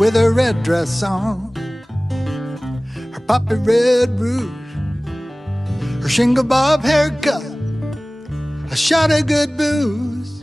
with her red dress on, her poppy red rouge, her shingle bob haircut, a shot of good booze.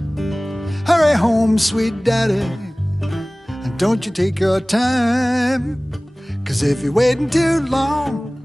Hurry home, sweet daddy, and don't you take your time. Cause if you're waiting too long,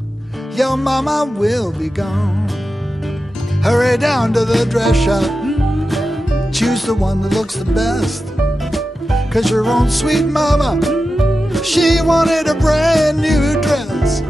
your mama will be gone. Hurry down to the dress shop, mm-hmm. choose the one that looks the best. Cause your own sweet mama, she wanted a brand new dress.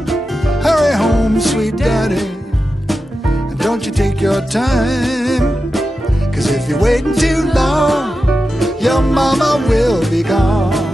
Hurry home, sweet daddy, and don't you take your time. Cause if you're waiting too long, your mama will be gone.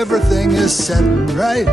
Everything is set right.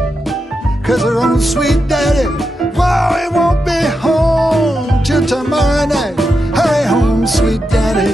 Cause her own sweet daddy, well, he won't be home till tomorrow night. Hurry home, sweet daddy.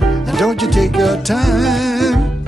And don't you take your time.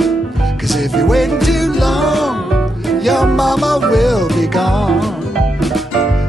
Cause if you're waiting too long, your mama will be gone.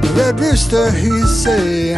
The red rooster, he say,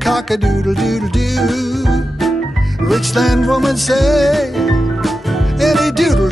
cock a doodle doodle doo. Richland woman say, any doodle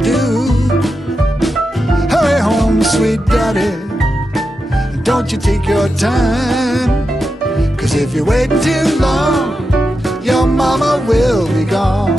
sweet daddy, don't you take your time. Cause if you're waiting too long, your mama will be gone.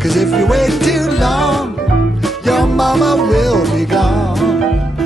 Cause if you wait too long, your mama will be gone.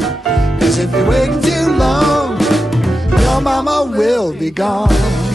Cause if you wait too long, your mama will be gone.